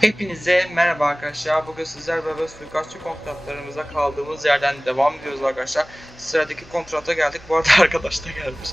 Hepinize merhaba arkadaşlar. Bugün sizler beraber suikastçı kontratlarımıza kaldığımız yerden devam ediyoruz arkadaşlar. Sıradaki kontrata geldik. Bu arada arkadaş da gelmiş.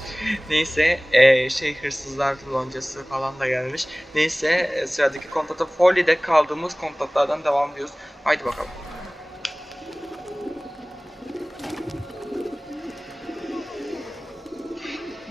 Neyse eee, şey hırsızlar loncası falan da gelmiş. Neyse e, sıradaki kontrata Folly'de kaldığımız kontratlardan devam ediyoruz. Haydi bakalım.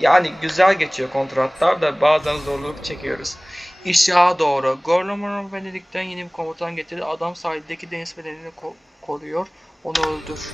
Yani güzel geçiyor kontratlar da bazen zorluk çekiyoruz. İşağa doğru. Gorlaman'ın Venedik'ten yeni bir komutan getirdi. Adam sahildeki deniz fenerini ko- koruyor. Onu öldür.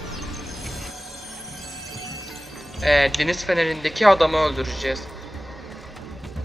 Ee, deniz fenerindeki adamı öldüreceğiz.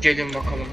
Gelin bakalım.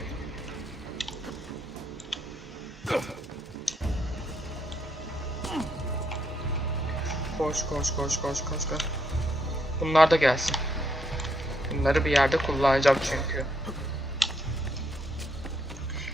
Koş koş koş koş koş koş. Bunlar da gelsin. Bunları bir yerde kullanacağım çünkü.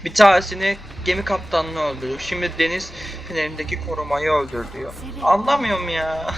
Bir tanesini gemi kaptanını öldürüyor. Şimdi deniz fenerindeki korumayı öldür diyor. Anlamıyorum ya.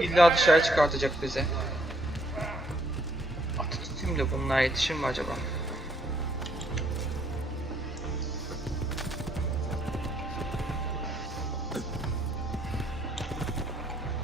İlla dışarı çıkartacak bize. Atı tutayım da bunlar yetişir mi acaba?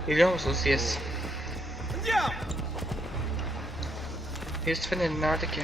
Biliyor musunuz? Yes. Yes feneri nerede ki?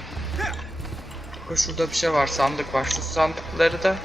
Bakın şurada bir şey var sandık var. Şu sandıkları da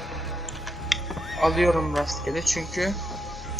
alıyorum rastgele çünkü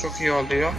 çok iyi oluyor.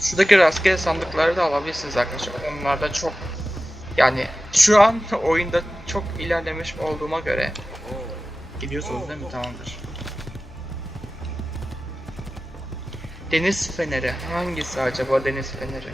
Şuradaki rastgele sandıkları da alabilirsiniz arkadaşlar. Onlar da çok yani şu an oyunda çok ilerlemiş olduğuma göre gidiyorsunuz değil mi? Tamamdır. Deniz feneri. Hangisi acaba deniz feneri?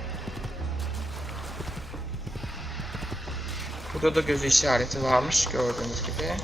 Burada da göz işareti varmış gördüğünüz gibi.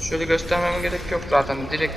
Şöyle göstermeme gerek yok zaten direkt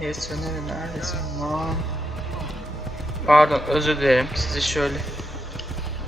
Yes Feneri neredesin lan? Pardon özür dilerim sizi şöyle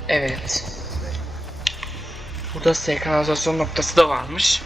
Evet Burada senkronizasyon noktası da varmış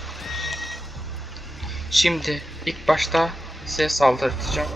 Şimdi ilk başta size saldırtacağım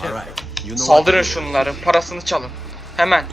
All right. You know Saldırın şunların parasını çalın. Hemen.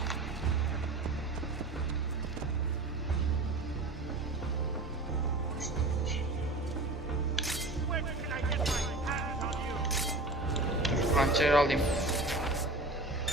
Dur, Hançeri alayım.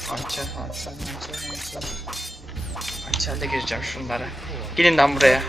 Hançer, hançer, hançer, hançer. Hançerle gireceğim şunlara. Gelin lan buraya.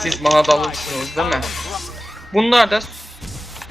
Siz bana dalırsınız değil mi? Bunlar da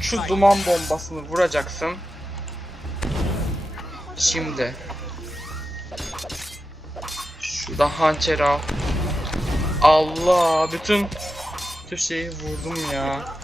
şu duman bombasını vuracaksın. Şimdi. Şurada hançer al. Allah bütün bütün şeyi vurdum ya.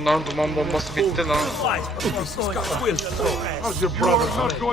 Bunların duman bombası bitti lan.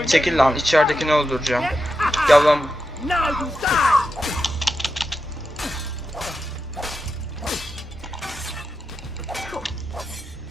Çekil lan içeridekini öldüreceğim. Gel lan.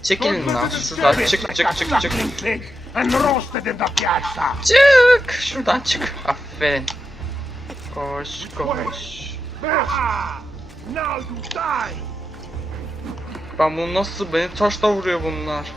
Çekilin lan şuradan çık çık çık çık. Çık şuradan çık. Aferin. Koş koş. Now you die. Ben bunu nasıl beni taşla vuruyor bunlar.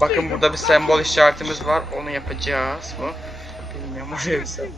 Bakın burada bir sembol işaretimiz var. Onu yapacağız mı? Bilmiyorum oraya bir sembol.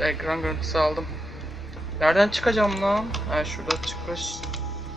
Ekran görüntüsü aldım. Nereden çıkacağım lan? Ha şurada çıkış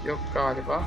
yok galiba.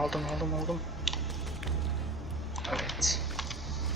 Aldım aldım aldım. Evet.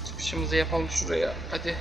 Çıkışımızı yapalım şuraya. Hadi.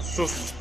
Sus.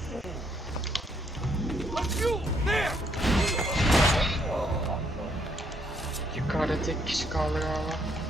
Yukarıda tek kişi kaldı galiba.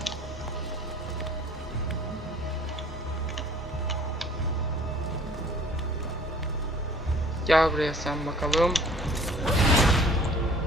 Gel buraya sen bakalım.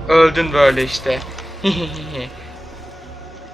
Öldün böyle işte.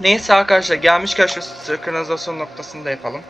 Neyse arkadaşlar gelmişken şu senkronizasyon noktasını da yapalım.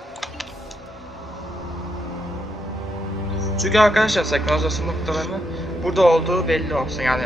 Çünkü arkadaşlar senkronizasyon noktalarının burada olduğu belli olsun yani.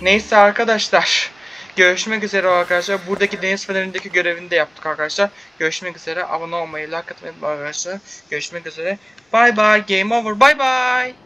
Neyse arkadaşlar. Görüşmek üzere arkadaşlar. Buradaki deniz fenerindeki görevini de yaptık arkadaşlar. Görüşmek üzere. Abone olmayı, like atmayı arkadaşlar. Görüşmek üzere. Bye bye. Game over. Bye bye.